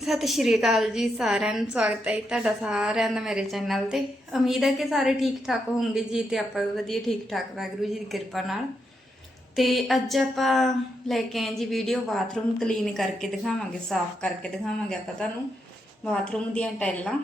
ਸਤਿ ਸ਼੍ਰੀ ਅਕਾਲ ਜੀ ਸਾਰਿਆਂ ਨੂੰ, ਸਵਾਗਤ ਹੈ ਜੀ ਤੁਹਾਡਾ ਸਾਰਿਆਂ ਦਾ ਮੇਰੇ ਚੈਨਲ ਤੇ। ਉਮੀਦ ਹੈ ਕਿ ਸਾਰੇ ਠੀਕ ਠਾਕ ਹੋਵੋਗੇ ਜੀ ਤੇ ਆਪਾਂ ਵੀ ਵਧੀਆ ਠੀਕ ਠਾਕ ਵਾਹਿਗੁਰੂ ਜੀ ਦੀ ਕਿਰਪਾ ਨਾਲ। ਤੇ ਅੱਜ ਆਪਾਂ ਲੈ ਕੇ ਆਏ ਜੀ ਵੀਡੀਓ ਬਾਥਰੂਮ ਕਲੀਨ ਕਰਕੇ ਦਿਖਾਵਾਂਗੇ, ਸਾਫ਼ ਕਰਕੇ ਦਿਖਾਵਾਂਗੇ ਆਪਾਂ ਤੁਹਾਨੂੰ ਬਾਥਰੂਮ ਦੀਆਂ ਟਾਈਲਾਂ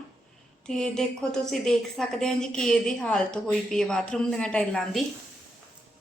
ਤੇ ਦੇਖੋ ਤੁਸੀਂ ਦੇਖ ਸਕਦੇ ਹੋ ਜੀ ਕਿ ਇਹਦੀ ਹਾਲਤ ਹੋਈ ਪਈ ਹੈ ਬਾਥਰੂਮ ਦੀਆਂ ਟਾਈਲਾਂ ਦੀ।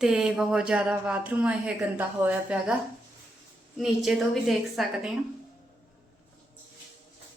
ਤੇ ਬਹੁਤ ਜ਼ਿਆਦਾ ਬਾਥਰੂਮ ਇਹ ਗੰਦਾ ਹੋਇਆ ਪਿਆਗਾ ਨੀਚੇ ਤੋਂ ਵੀ ਦੇਖ ਸਕਦੇ ਹਾਂ।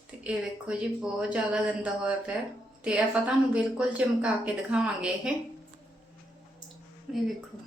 ਤੇ ਇਹ ਵੇਖੋ ਜੀ, ਬਹੁਤ ਜ਼ਿਆਦਾ ਗੰਦਾ ਹੋਇਆ ਪਿਆ। ਤੇ ਆਪਾਂ ਤੁਹਾਨੂੰ ਬਿਲਕੁਲ ਚਮਕਾ ਕੇ ਦਿਖਾਵਾਂਗੇ ਇਹ। ਇਹ ਵੇਖੋ।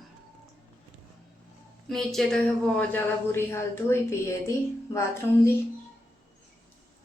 ਨੀਚੇ ਤੋਂ ਇਹ ਬਹੁਤ ਜ਼ਿਆਦਾ ਬੁਰੀ ਹਾਲਤ ਹੋਈ ਪਈ ਹੈ ਇਹਦੀ, ਬਾਥਰੂਮ ਦੀ,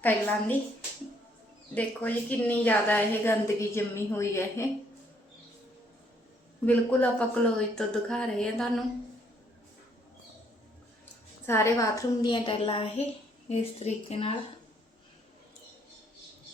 ਟਾਈਲਾਂ ਦੀ। ਦੇਖੋ ਜੀ, ਕਿੰਨੀ ਜ਼ਿਆਦਾ ਇਹ ਗੰਦਗੀ ਜੰਮੀ ਹੋਈ ਹੈ ਇਹ। ਬਿਲਕੁਲ ਆਪਾਂ ਕਲੋਜ਼ ਤੋਂ ਦਿਖਾ ਰਹੇ ਹਾਂ ਤੁਹਾਨੂੰ। ਸਾਰੇ ਬਾਥਰੂਮ ਦੀਆਂ ਟਾਈਲਾਂ ਇਹ, ਇਸ ਤਰੀਕੇ ਨਾਲ।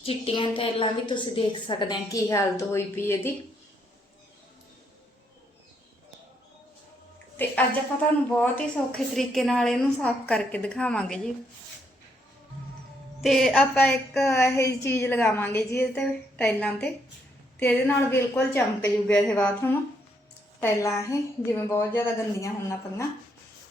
ਚਿੱਟੀਆਂ ਟਾਈਲਾਂ ਵੀ ਤੁਸੀਂ ਦੇਖ ਸਕਦੇ ਆ ਕੀ ਹਾਲਤ ਹੋਈ ਪਈ ਇਹਦੀ। ਤੇ ਅੱਜ ਆਪਾਂ ਤੁਹਾਨੂੰ ਬਹੁਤ ਹੀ ਸੌਖੇ ਤਰੀਕੇ ਨਾਲ ਇਹਨੂੰ ਸਾਫ਼ ਕਰਕੇ ਦਿਖਾਵਾਂਗੇ ਜੀ। ਤੇ ਆਪਾਂ ਇੱਕ ਇਹ ਚੀਜ਼ ਲਗਾਵਾਂਗੇ ਜੀ ਇਹਦੇ ਤੇ ਟਾਈਲਾਂ ਤੇ। ਤੇ ਇਹਦੇ ਨਾਲ ਬਿਲਕੁਲ ਚਮਕ ਜੂਗਾ ਇਹ ਬਾਥਰੂਮ। ਟਾਈਲਾਂ ਇਹ ਜਿਵੇਂ ਬਹੁਤ ਜ਼ਿਆਦਾ ਗੰਦੀਆਂ ਹੋਣਾ ਪਈਆਂ।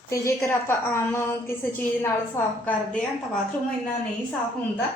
ਤੇ ਜੇਕਰ ਆਪਾਂ ਆਮ ਕਿਸੇ ਚੀਜ਼ ਨਾਲ ਸਾਫ਼ ਕਰਦੇ ਆ ਤਾਂ ਬਾਥਰੂਮ ਇੰਨਾ ਨਹੀਂ ਸਾਫ਼ ਹੁੰਦਾ।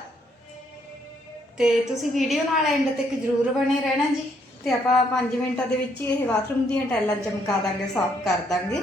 ਤੇ ਤੁਸੀਂ ਵੀਡੀਓ ਨਾਲ ਐਂਡ ਤੱਕ ਜਰੂਰ ਬਣੇ ਰਹਿਣਾ ਜੀ। ਤੇ ਆਪਾਂ 5 ਮਿੰਟਾਂ ਦੇ ਵਿੱਚ ਹੀ ਇਹ ਬਾਥਰੂਮ ਦੀਆਂ ਟਾਈਲਾਂ ਚਮਕਾ ਦਾਂਗੇ, ਸਾਫ਼ ਕਰ ਦਾਂਗੇ।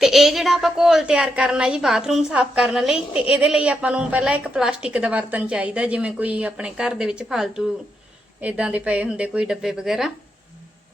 ਤੇ ਇਹ ਜਿਹੜਾ ਆਪਾਂ ਘੋਲ ਤਿਆਰ ਕਰਨਾ ਜੀ ਬਾਥਰੂਮ ਸਾਫ਼ ਕਰਨ ਲਈ, ਤੇ ਇਹਦੇ ਲਈ ਆਪਾਂ ਨੂੰ ਪਹਿਲਾਂ ਇੱਕ ਪਲਾਸਟਿਕ ਦਾ ਬਰਤਨ ਚਾਹੀਦਾ, ਜਿਵੇਂ ਕੋਈ ਆਪਣੇ ਘਰ ਦੇ ਵਿੱਚ ਫालतू ਇਦਾਂ ਦੇ ਪਏ ਹੁੰਦੇ, ਕੋਈ ਡੱਬੇ ਵਗੈਰਾ,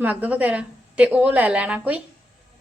ਮੱਗ ਵਗੈਰਾ, ਤੇ ਉਹ ਲੈ ਲੈਣਾ ਕੋਈ।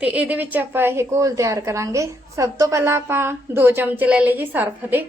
ਤੇ ਇਹਦੇ ਵਿੱਚ ਆਪਾਂ ਇਹ ਘੋਲ ਤਿਆਰ ਕਰਾਂਗੇ। ਸਭ ਤੋਂ ਪਹਿਲਾਂ ਆਪਾਂ 2 ਚਮਚੇ ਲੈ ਲਏ ਜੀ ਸਰਫ ਦੇ।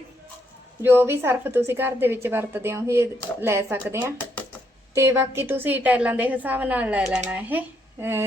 ਜੋ ਵੀ ਸਰਫ ਤੁਸੀਂ ਘਰ ਦੇ ਵਿੱਚ ਵਰਤਦੇ ਹੋ ਹੀ ਲੈ ਸਕਦੇ ਆ। ਤੇ ਬਾਕੀ ਤੁਸੀਂ ਟਾਈਲਾਂ ਦੇ ਹਿਸਾਬ ਨਾਲ ਲੈ ਲੈਣਾ ਇਹ।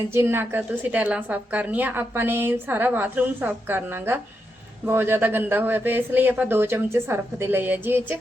ਜਿੰਨਾ ਕ ਤੁਸੀਂ ਟਾਈਲਾਂ ਸਾਫ਼ ਕਰਨੀਆਂ, ਆਪਾਂ ਨੇ ਸਾਰਾ ਬਾਥਰੂਮ ਸਾਫ਼ ਕਰਨਾਗਾ। ਬਹੁਤ ਜ਼ਿਆਦਾ ਗੰਦਾ ਹੋਇਆ ਪਿਆ, ਇਸ ਲਈ ਆਪਾਂ 2 ਚਮਚ ਸਰਫ ਦੇ ਲਏ ਆ ਜੀ ਇਹ ਚ।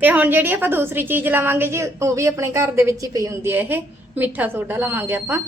ਤੇ ਹੁਣ ਜਿਹੜੀ ਆਪਾਂ ਦੂਸਰੀ ਚੀਜ਼ ਲਾਵਾਂਗੇ ਜੀ, ਉਹ ਵੀ ਆਪਣੇ ਘਰ ਦੇ ਵਿੱਚ ਹੀ ਪਈ ਹੁੰਦੀ ਹੈ ਇਹ। ਮਿੱਠਾ ਸੋਡਾ ਲਾਵਾਂਗੇ ਆਪਾਂ।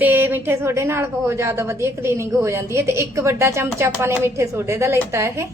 ਤੇ ਮਿੱਠੇ ਸੋਡੇ ਨਾਲ ਬਹੁਤ ਜ਼ਿਆਦਾ ਵਧੀਆ ਕਲੀਨਿੰਗ ਹੋ ਜਾਂਦੀ ਹੈ ਤੇ ਇੱਕ ਵੱਡਾ ਚਮਚਾ ਆਪਾਂ ਨੇ ਮਿੱਠੇ ਸੋਡੇ ਦਾ ਲੈਤਾ ਇਹ।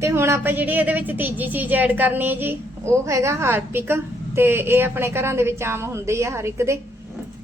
ਤੇ ਹੁਣ ਆਪਾਂ ਜਿਹੜੀ ਇਹਦੇ ਵਿੱਚ ਤੀਜੀ ਚੀਜ਼ ਐਡ ਕਰਨੀ ਹੈ ਜੀ, ਉਹ ਹੈਗਾ ਹਾਰਪਿਕ ਤੇ ਇਹ ਆਪਣੇ ਘਰਾਂ ਦੇ ਵਿੱਚ ਆਮ ਹੁੰਦੇ ਆ ਹਰ ਇੱਕ ਦੇ।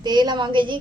ਤੇ ਇਹ ਲਵਾਂਗੇ ਜੀ।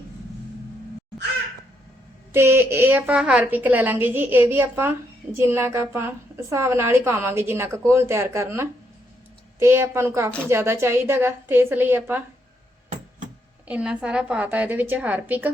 ਤੇ ਇਹ ਆਪਾਂ ਹਾਰਪਿਕ ਲੈ ਲਾਂਗੇ ਜੀ। ਇਹ ਵੀ ਆਪਾਂ ਜਿੰਨਾ ਕ ਆਪਾਂ ਹਿਸਾਬ ਨਾਲ ਹੀ ਪਾਵਾਂਗੇ, ਜਿੰਨਾ ਕ ਘੋਲ ਤਿਆਰ ਕਰਨਾ। ਤੇ ਇਹ ਆਪਾਂ ਨੂੰ ਕਾਫੀ ਜ਼ਿਆਦਾ ਚਾਹੀਦਾਗਾ ਤੇ ਇਸ ਲਈ ਆਪਾਂ ਇੰਨਾ ਸਾਰਾ ਪਾਤਾ ਇਹਦੇ ਵਿੱਚ ਹਾਰਪਿਕ।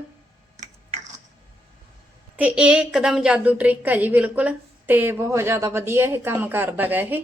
ਤੇ ਇਹ ਇੱਕਦਮ ਜਾਦੂ ਟ੍ਰਿਕ ਹੈ ਜੀ, ਬਿਲਕੁਲ। ਤੇ ਬਹੁਤ ਜ਼ਿਆਦਾ ਵਧੀਆ ਇਹ ਕੰਮ ਕਰਦਾਗਾ ਇਹ।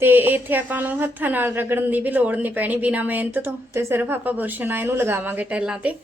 ਤੇ ਇੱਥੇ ਆਪਾਂ ਨੂੰ ਹੱਥਾਂ ਨਾਲ ਰਗੜਨ ਦੀ ਵੀ ਲੋੜ ਨਹੀਂ ਪੈਣੀ ਬਿਨਾ ਮਿਹਨਤ ਤੋਂ। ਤੇ ਸਿਰਫ ਆਪਾਂ ਬੁਰਸ਼ ਨਾਲ ਇਹਨੂੰ ਲਗਾਵਾਂਗੇ ਟੈਲਾਂ ਤੇ,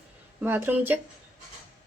ਬਾਥਰੂਮ 'ਚ।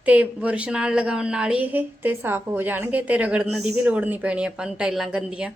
ਤੇ ਬੁਰਸ਼ ਨਾਲ ਲਗਾਉਣ ਨਾਲ ਹੀ ਇਹ ਤੇ ਸਾਫ਼ ਹੋ ਜਾਣਗੇ ਤੇ ਰਗੜਨ ਦੀ ਵੀ ਲੋੜ ਨਹੀਂ ਪੈਣੀ ਆਪਾਂ ਨੂੰ ਟਾਈਲਾਂ ਗੰਦੀਆਂ।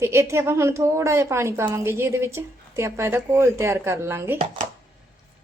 ਤੇ ਇੱਥੇ ਆਪਾਂ ਹੁਣ ਥੋੜਾ ਜਿਹਾ ਪਾਣੀ ਪਾਵਾਂਗੇ ਜੀ ਇਹਦੇ ਵਿੱਚ ਤੇ ਆਪਾਂ ਇਹਦਾ ਘੋਲ ਤਿਆਰ ਕਰ ਲਾਂਗੇ।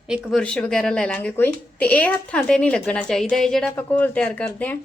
ਇੱਕ ਬੁਰਸ਼ ਵਗੈਰਾ ਲੈ ਲਾਂਗੇ ਕੋਈ। ਤੇ ਇਹ ਹੱਥਾਂ ਤੇ ਨਹੀਂ ਲੱਗਣਾ ਚਾਹੀਦਾ, ਇਹ ਜਿਹੜਾ ਆਪਾਂ ਘੋਲ ਤਿਆਰ ਕਰਦੇ ਆਂ,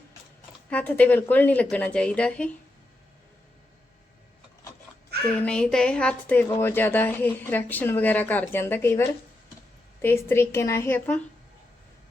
ਹੱਥ ਤੇ ਬਿਲਕੁਲ ਨਹੀਂ ਲੱਗਣਾ ਚਾਹੀਦਾ ਇਹ। ਤੇ ਨਹੀਂ ਤਾਂ ਇਹ ਹੱਥ ਤੇ ਬਹੁਤ ਜ਼ਿਆਦਾ ਇਹ ਰਿਐਕਸ਼ਨ ਵਗੈਰਾ ਕਰ ਜਾਂਦਾ ਕਈ ਵਾਰ। ਤੇ ਇਸ ਤਰੀਕੇ ਨਾਲ ਇਹ ਆਪਾਂ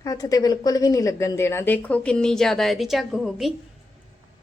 ਹੱਥ ਤੇ ਬਿਲਕੁਲ ਵੀ ਨਹੀਂ ਲੱਗਣ ਦੇਣਾ। ਦੇਖੋ ਕਿੰਨੀ ਜ਼ਿਆਦਾ ਇਹਦੀ ਝੱਗ ਹੋਗੀ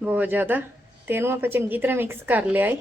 ਬਹੁਤ ਜ਼ਿਆਦਾ। ਤੇ ਇਹਨੂੰ ਆਪਾਂ ਚੰਗੀ ਤਰ੍ਹਾਂ ਮਿਕਸ ਕਰ ਲਿਆ ਏ।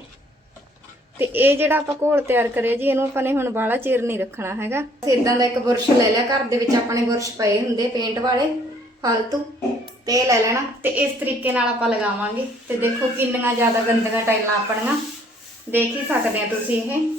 ਤੇ ਇਹ ਜਿਹੜਾ ਆਪਾਂ ਘੋਲ ਤਿਆਰ ਕਰਿਆ ਜੀ, ਇਹਨੂੰ ਆਪਾਂ ਨੇ ਹੁਣ ਬਾਹਲਾ ਚਿਰ ਨਹੀਂ ਰੱਖਣਾ ਹੈਗਾ। ਇਦਾਂ ਦਾ ਇੱਕ ਬੁਰਸ਼ ਲੈ ਲਿਆ, ਘਰ ਦੇ ਵਿੱਚ ਆਪਣੇ ਬੁਰਸ਼ ਪਏ ਹੁੰਦੇ, ਪੇਂਟ ਵਾਲੇ ਫालतू ਤੇ ਇਹ ਲੈ ਲੈਣਾ, ਤੇ ਇਸ ਤਰੀਕੇ ਨਾਲ ਆਪਾਂ ਲਗਾਵਾਂਗੇ। ਤੇ ਦੇਖੋ ਕਿੰਨੀਆਂ ਜ਼ਿਆਦਾ ਗੰਦੀਆਂ ਟਾਈਲਾਂ ਆਪਣੀਆਂ। ਦੇਖ ਹੀ ਸਕਦੇ ਆ ਤੁਸੀਂ ਇਹ।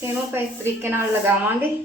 ਤੇ ਇਹਨੂੰ ਆਪਾਂ ਇਸ ਤਰੀਕੇ ਨਾਲ ਲਗਾਵਾਂਗੇ।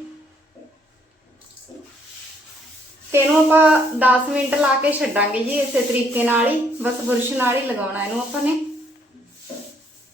ਤੇ ਇਹਨੂੰ ਆਪਾਂ 10 ਮਿੰਟ ਲਾ ਕੇ ਛੱਡਾਂਗੇ ਜੀ, ਇਸੇ ਤਰੀਕੇ ਨਾਲ ਹੀ। ਬਸ ਬੁਰਸ਼ ਨਾਲ ਹੀ ਲਗਾਉਣਾ ਇਹਨੂੰ ਆਪਾਂ ਨੇ।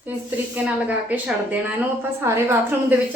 ਤੇ ਇਸ ਤਰੀਕੇ ਨਾਲ ਲਗਾ ਕੇ ਛੱਡ ਦੇਣਾ ਇਹਨੂੰ। ਆਪਾਂ ਸਾਰੇ ਬਾਥਰੂਮ ਦੇ ਵਿੱਚ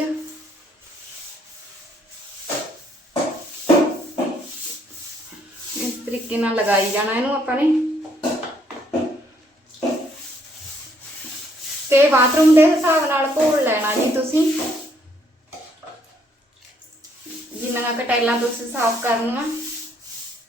ਇਸ ਤਰੀਕੇ ਨਾਲ ਲਗਾਈ ਜਾਣਾ ਇਹਨੂੰ ਆਪਾਂ ਨੇ। ਤੇ ਬਾਥਰੂਮ ਦੇ ਹਿਸਾਬ ਨਾਲ ਘੋਲ ਲੈਣਾ ਜੀ ਤੁਸੀਂ। ਜਿੰਨਾ ਕੁ ਤੁਸੀਂ ਸਾਫ਼ ਕਰਨੀਆਂ,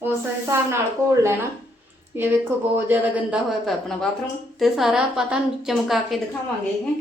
ਉਸ ਹਿਸਾਬ ਨਾਲ ਘੋਲ ਲੈਣਾ। ਇਹ ਵੇਖੋ, ਬਹੁਤ ਜ਼ਿਆਦਾ ਗੰਦਾ ਹੋਇਆ ਪਿਆ ਆਪਣਾ ਬਾਥਰੂਮ ਤੇ ਸਾਰਾ ਆਪਾਂ ਤੁਹਾਨੂੰ ਚਮਕਾ ਕੇ ਦਿਖਾਵਾਂਗੇ ਇਹ।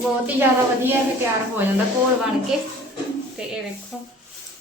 ਬਹੁਤ ਹੀ ਜ਼ਿਆਦਾ ਵਧੀਆ ਇਹ ਤਿਆਰ ਹੋ ਜਾਂਦਾ ਘੋਲ ਬਣ ਕੇ। ਤੇ ਇਹ ਵੇਖੋ,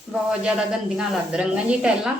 ਬਹੁਤ ਜ਼ਿਆਦਾ ਗੰਦੀਆਂ ਲੱਗ ਰਹੀਆਂ ਜੀ ਟੈਲਾਂ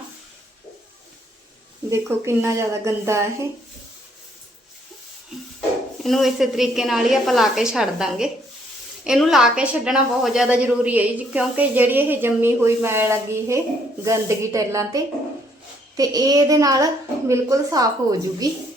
ਦੇਖੋ ਕਿੰਨਾ ਜ਼ਿਆਦਾ ਗੰਦਾ ਇਹ। ਇਹਨੂੰ ਇਸੇ ਤਰੀਕੇ ਨਾਲ ਹੀ ਆਪਾਂ ਲਾ ਕੇ ਛੱਡ ਦਾਂਗੇ। ਇਹਨੂੰ ਲਾ ਕੇ ਛੱਡਣਾ ਬਹੁਤ ਜ਼ਿਆਦਾ ਜ਼ਰੂਰੀ ਹੈ ਜੀ, ਕਿਉਂਕਿ ਜਿਹੜੀ ਇਹ ਜੰਮੀ ਹੋਈ ਮੈਲ ਲੱਗੀ ਇਹ ਗੰਦਗੀ ਟੈਲਾਂ ਤੇ। ਤੇ ਇਹ ਇਹਦੇ ਨਾਲ ਬਿਲਕੁਲ ਸਾਫ਼ ਹੋ ਜੂਗੀ। ਇਸ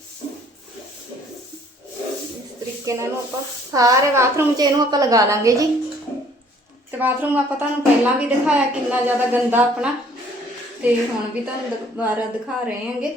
ਤਰੀਕੇ ਨਾਲ ਆਪਾਂ ਸਾਰੇ ਬਾਥਰੂਮ 'ਚ ਇਹਨੂੰ ਆਪਾਂ ਲਗਾ ਲਾਂਗੇ ਜੀ। ਤੇ ਬਾਥਰੂਮ ਆਪਾਂ ਤੁਹਾਨੂੰ ਪਹਿਲਾਂ ਵੀ ਦਿਖਾਇਆ ਕਿੰਨਾ ਜ਼ਿਆਦਾ ਗੰਦਾ ਆਪਣਾ। ਤੇ ਹੁਣ ਵੀ ਤੁਹਾਨੂੰ ਦੁਬਾਰਾ ਦਿਖਾ ਰਹੇ ਹਾਂਗੇ।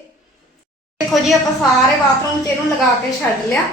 ਦੇਖੋ ਜੀ, ਆਪਾਂ ਸਾਰੇ ਬਾਥਰੂਮ 'ਚ ਇਹਨੂੰ ਲਗਾ ਕੇ ਛੱਡ ਲਿਆ।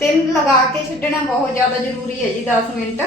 ਤੇ ਇਹਨੂੰ ਲਗਾ ਕੇ ਛੱਡਣਾ ਬਹੁਤ ਜ਼ਿਆਦਾ ਜ਼ਰੂਰੀ ਹੈ ਜੀ 10 ਮਿੰਟ।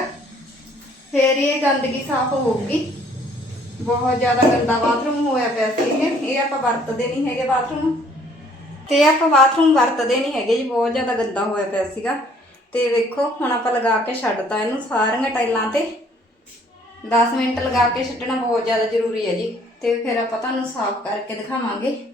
ਫਿਰ ਇਹ ਗੰਦਗੀ ਸਾਫ਼ ਹੋਊਗੀ। ਬਹੁਤ ਜ਼ਿਆਦਾ ਗੰਦਾ ਬਾਥਰੂਮ ਹੋਇਆ ਪਿਆ ਸੀ ਇਹ। ਆਪਾਂ ਵਰਤਦੇ ਨਹੀਂ ਹੈਗੇ ਬਾਥਰੂਮ। ਤੇ ਆਪਾਂ ਬਾਥਰੂਮ ਵਰਤਦੇ ਨਹੀਂ ਹੈਗੇ ਜੀ, ਬਹੁਤ ਜ਼ਿਆਦਾ ਗੰਦਾ ਹੋਇਆ ਪਿਆ ਸੀਗਾ। ਤੇ ਵੇਖੋ, ਹੁਣ ਆਪਾਂ ਲਗਾ ਕੇ ਛੱਡਤਾ ਇਹਨੂੰ ਸਾਰੀਆਂ ਟਾਈਲਾਂ ਤੇ। 10 ਮਿੰਟ ਲਗਾ ਕੇ ਛੱਡਣਾ ਬਹੁਤ ਜ਼ਿਆਦਾ ਜ਼ਰੂਰੀ ਹੈ ਜੀ। ਤੇ ਫਿਰ ਆਪਾਂ ਤੁਹਾਨੂੰ ਸਾਫ਼ ਕਰਕੇ ਦਿਖਾਵਾਂਗੇ।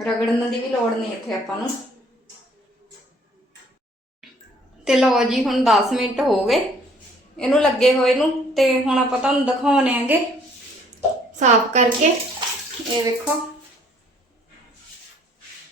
ਰਗੜਨ ਦੀ ਵੀ ਲੋੜ ਨਹੀਂ ਇੱਥੇ ਆਪਾਂ ਨੂੰ। ਤੇ ਲਓ ਜੀ, ਹੁਣ 10 ਮਿੰਟ ਹੋ ਗਏ। ਇਹਨੂੰ ਲੱਗੇ ਹੋਏ ਨੂੰ ਤੇ ਹੁਣ ਆਪਾਂ ਤੁਹਾਨੂੰ ਦਿਖਾਉਣੇ ਆਂਗੇ ਸਾਫ਼ ਕਰਕੇ। ਇਹ ਵੇਖੋ।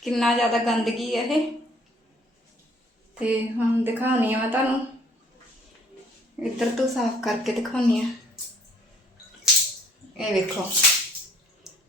ਕਿੰਨਾ ਜ਼ਿਆਦਾ ਗੰਦਗੀ ਹੈ ਇਹ। ਤੇ ਹੁਣ ਦਿਖਾਉਣੀ ਆ ਮੈਂ ਤੁਹਾਨੂੰ। ਇੱਧਰ ਤੋਂ ਸਾਫ਼ ਕਰਕੇ ਦਿਖਾਉਣੀ ਆ। ਇਹ ਵੇਖੋ।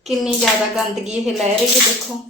ਕਿੰਨੀ ਜ਼ਿਆਦਾ ਗੰਦਗੀ ਇਹ ਲੈ ਰਹੀ ਹੈ ਦੇਖੋ।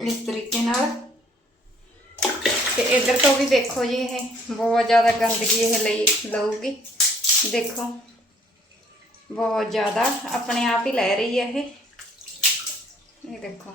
ਇਸ ਤਰੀਕੇ ਨਾਲ। ਤੇ ਇੱਧਰ ਤੋਂ ਵੀ ਦੇਖੋ ਜੀ ਇਹ, ਬਹੁਤ ਜ਼ਿਆਦਾ ਗੰਦਗੀ ਇਹ ਲਈ ਲਊਗੀ। ਦੇਖੋ, ਬਹੁਤ ਜ਼ਿਆਦਾ ਆਪਣੇ ਆਪ ਹੀ ਲੈ ਰਹੀ ਹੈ ਇਹ। ਇਹ ਦੇਖੋ।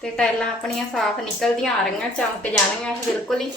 ਤੇ ਟਾਈਲਾਂ ਆਪਣੀਆਂ ਸਾਫ਼ ਨਿਕਲਦੀਆਂ, ਆ ਰਹੀਆਂ, ਚਮਕ ਜਾਣਗੀਆਂ ਇਹ ਬਿਲਕੁਲ ਹੀ।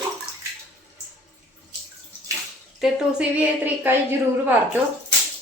ਤੇ ਤੁਸੀਂ ਵੀ ਇਹ ਤਰੀਕਾ ਜੀ ਜ਼ਰੂਰ ਵਰਤੋ।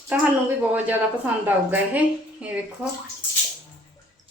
ਤੁਹਾਨੂੰ ਵੀ ਬਹੁਤ ਜ਼ਿਆਦਾ ਪਸੰਦ ਆਊਗਾ ਇਹ। ਇਹ ਵੇਖੋ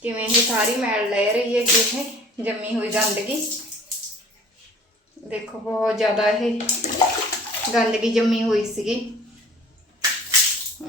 ਕਿਵੇਂ ਇਹ ਸਾਰੀ ਮੈਲ ਲੈ ਰਹੀ ਹੈ ਇਹ। ਜੰਮੀ ਹੋਈ ਗੰਦਗੀ। ਦੇਖੋ, ਬਹੁਤ ਜ਼ਿਆਦਾ ਇਹ ਗੰਦਗੀ ਜੰਮੀ ਹੋਈ ਸੀਗੀ।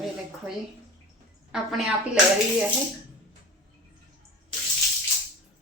ਇਹ ਦੇਖੋ ਜੀ, ਆਪਣੇ ਆਪ ਹੀ ਲੈ ਰਹੀ ਹੈ ਇਹ।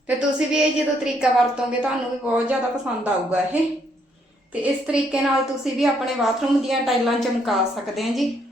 ਤੇ ਤੁਸੀਂ ਵੀ ਇਹ ਜਦੋਂ ਤਰੀਕਾ ਵਰਤੋਗੇ, ਤੁਹਾਨੂੰ ਵੀ ਬਹੁਤ ਜ਼ਿਆਦਾ ਪਸੰਦ ਆਊਗਾ ਇਹ। ਤੇ ਇਸ ਤਰੀਕੇ ਨਾਲ ਤੁਸੀਂ ਵੀ ਆਪਣੇ ਬਾਥਰੂਮ ਦੀਆਂ ਟਾਈਲਾਂ ਚਮਕਾ ਸਕਦੇ ਆ ਜੀ।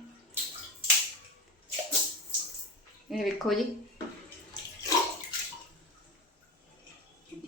ਇਹ ਵੇਖੋ ਜੀ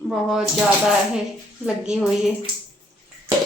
ਬਹੁਤ ਜ਼ਿਆਦਾ ਇਹ ਲੱਗੀ ਹੋਈ ਹੈ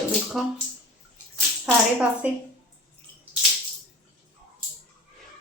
ਦੇਖੋ, ਸਾਰੇ ਪਾਸੇ।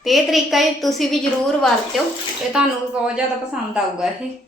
ਤੇ ਇਹ ਤਰੀਕਾ ਜੀ ਤੁਸੀਂ ਵੀ ਜ਼ਰੂਰ ਵਰਤਿਓ ਤੇ ਤੁਹਾਨੂੰ ਵੀ ਬਹੁਤ ਜ਼ਿਆਦਾ ਪਸੰਦ ਆਊਗਾ ਇਹ।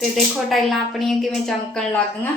ਤੇ ਦੇਖੋ, ਟਾਈਲਾਂ ਆਪਣੀਆਂ ਕਿਵੇਂ ਚਮਕਣ ਲੱਗ ਗਈਆਂ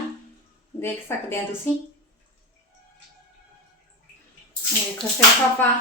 ਦੇਖ ਸਕਦੇ ਆ ਤੁਸੀਂ। ਦੇਖੋ, ਸਿਰਫ ਆਪਾਂ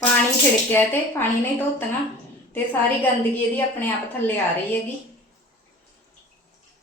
ਪਾਣੀ ਛਿੜਕਿਆ ਤੇ ਪਾਣੀ ਨਹੀਂ ਧੋਤਣਾ ਤੇ ਸਾਰੀ ਗੰਦਗੀ ਇਹਦੀ ਆਪਣੇ ਆਪ ਥੱਲੇ ਆ ਰਹੀ ਹੈਗੀ।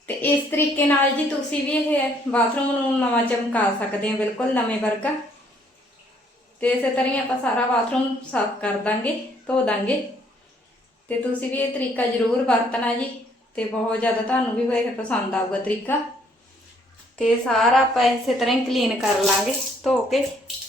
ਤੇ ਇਸ ਤਰੀਕੇ ਨਾਲ ਜੀ ਤੁਸੀਂ ਵੀ ਇਹ ਬਾਥਰੂਮ ਨੂੰ ਨਵਾਂ ਚਮਕਾ ਸਕਦੇ ਹੋ, ਬਿਲਕੁਲ ਨਵੇਂ ਵਰਗਾ। ਤੇ ਇਸੇ ਤਰ੍ਹਾਂ ਹੀ ਆਪਾਂ ਸਾਰਾ ਬਾਥਰੂਮ ਸਾਫ਼ ਕਰ ਦਾਂਗੇ, ਧੋ ਦਾਂਗੇ। ਤੇ ਤੁਸੀਂ ਵੀ ਇਹ ਤਰੀਕਾ ਜ਼ਰੂਰ ਵਰਤਣਾ ਜੀ, ਤੇ ਬਹੁਤ ਜ਼ਿਆਦਾ ਤੁਹਾਨੂੰ ਵੀ ਇਹ ਪਸੰਦ ਆਊਗਾ ਤਰੀਕਾ। ਤੇ ਸਾਰਾ ਆਪਾਂ ਇਸੇ ਤਰ੍ਹਾਂ ਹੀ ਕਲੀਨ ਕਰ ਲਾਂਗੇ, ਧੋ ਕੇ,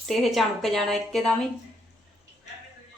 ਤੇ ਇਹ ਚਮਕ ਜਾਣਾ ਇੱਕਦਮ ਹੀ।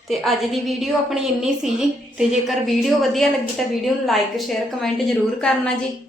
ਤੇ ਅੱਜ ਦੀ ਵੀਡੀਓ ਆਪਣੀ ਇੰਨੀ ਸੀ ਜੀ, ਤੇ ਜੇਕਰ ਵੀਡੀਓ ਵਧੀਆ ਲੱਗੀ ਤਾਂ ਵੀਡੀਓ ਨੂੰ ਲਾਈਕ ਸ਼ੇਅਰ ਕਮੈਂਟ ਜ਼ਰੂਰ ਕਰਨਾ ਜੀ।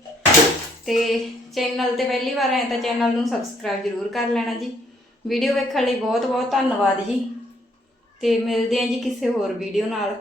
ਤੇ ਚੈਨਲ ਤੇ ਪਹਿਲੀ ਵਾਰ ਆਏ ਤਾਂ ਚੈਨਲ ਨੂੰ ਸਬਸਕ੍ਰਾਈਬ ਜ਼ਰੂਰ ਕਰ ਲੈਣਾ ਜੀ। ਵੀਡੀਓ ਵੇਖਣ ਲਈ ਬਹੁਤ ਬਹੁਤ ਧੰਨਵਾਦ ਜੀ। ਤੇ ਮਿਲਦੇ ਹਾਂ ਜੀ ਕਿਸੇ ਹੋਰ ਵੀਡੀਓ ਨਾਲ।